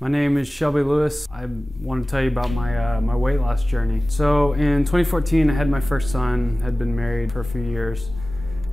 My name is Shelby Lewis. I want to tell you about my, uh, my weight loss journey. So in 2014, I had my first son, had been married for a few years,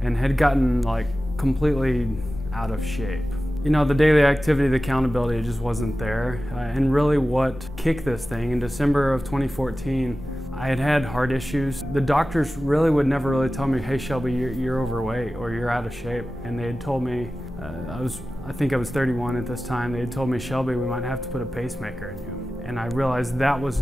and had gotten like completely out of shape. You know, the daily activity, the accountability just wasn't there. Uh, and really what kicked this thing, in December of 2014, I had had heart issues. The doctors really would never really tell me, hey Shelby, you're, you're overweight or you're out of shape. And they had told me, uh, I was, I think I was 31 at this time, they had told me, Shelby, we might have to put a pacemaker in you. And I realized that was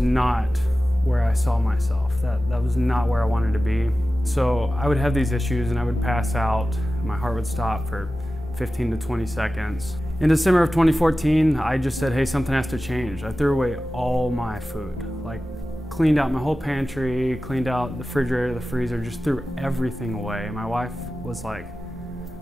not where I saw myself. That, that was not where I wanted to be. So I would have these issues and I would pass out. My heart would stop for 15 to 20 seconds. In December of 2014, I just said, hey, something has to change. I threw away all my food, like cleaned out my whole pantry, cleaned out the refrigerator, the freezer, just threw everything away. My wife was like,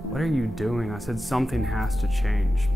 what are you doing? I said, something has to change.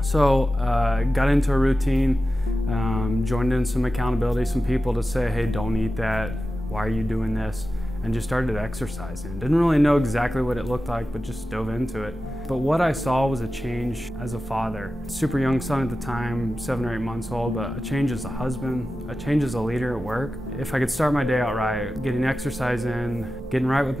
So uh, got into a routine, um, joined in some accountability, some people to say, hey, don't eat that. Why are you doing this? And just started exercising. Didn't really know exactly what it looked like, but just dove into it. But what I saw was a change as a father. Super young son at the time, seven or eight months old, but a change as a husband, a change as a leader at work. If I could start my day out right, getting exercise in, getting right with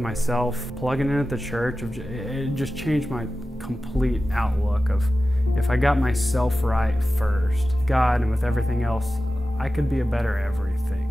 myself, plugging in at the church, it just changed my complete outlook of if I got myself right first, God and with everything else, I could be a better everything.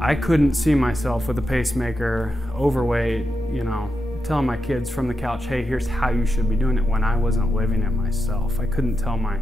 I couldn't see myself with a pacemaker, overweight, you know, telling my kids from the couch, hey, here's how you should be doing it when I wasn't living it myself. I couldn't tell my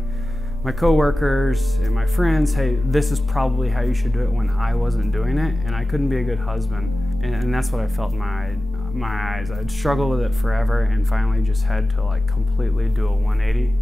my coworkers and my friends, hey, this is probably how you should do it when I wasn't doing it, and I couldn't be a good husband. And, and that's what I felt in my my eyes. I'd struggle with it forever, and finally just had to like completely do a 180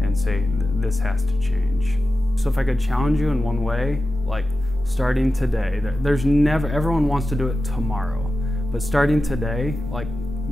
and say, this has to change. So if I could challenge you in one way, like starting today. There's never, everyone wants to do it tomorrow, but starting today, like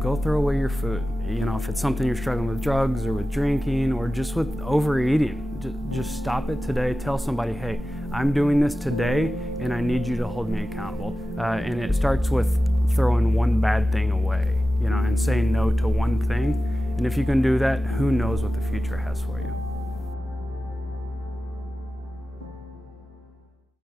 go throw away your food. You know, if it's something you're struggling with drugs or with drinking or just with overeating, just, stop it today. Tell somebody, hey, I'm doing this today and I need you to hold me accountable. Uh, and it starts with throwing one bad thing away, you know, and saying no to one thing. And if you can do that, who knows what the future has for you.